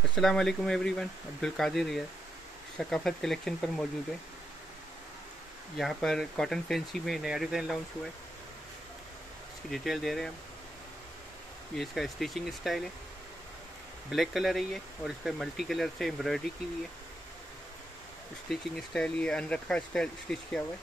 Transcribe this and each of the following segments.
अस्सलाम वालेकुम एवरीवन अब्दुल कादिर है सकाफत कलेक्शन पर मौजूद है। यहाँ पर कॉटन फैंसी में नया डिज़ाइन लॉन्च हुआ है। इसकी डिटेल दे रहे हैं हम। ये इसका स्टिचिंग स्टाइल है। ब्लैक कलर है ये और इस पर मल्टी कलर से एम्ब्रॉयडरी की हुई है। स्टिचिंग स्टाइल ये अनरखा स्टाइल स्टिच किया हुआ है।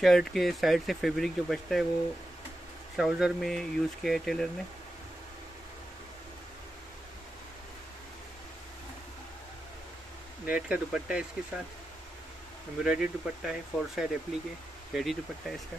शर्ट के साइड से फैब्रिक जो बचता है वो ट्राउज़र में यूज़ किया है टेलर ने। नेट का दुपट्टा है इसके साथ। एम्ब्रॉयडरी दुपट्टा है, four side applique ready dupatta है इसका।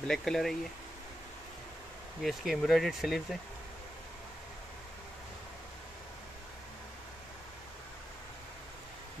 ब्लैक कलर है ये। ये इसकी एम्ब्रॉयडर्ड स्लीव्स है।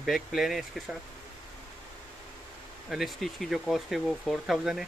बैक प्लेन है इसके साथ। अनस्टिच की जो कॉस्ट है वो फोर थाउज़ेंड है।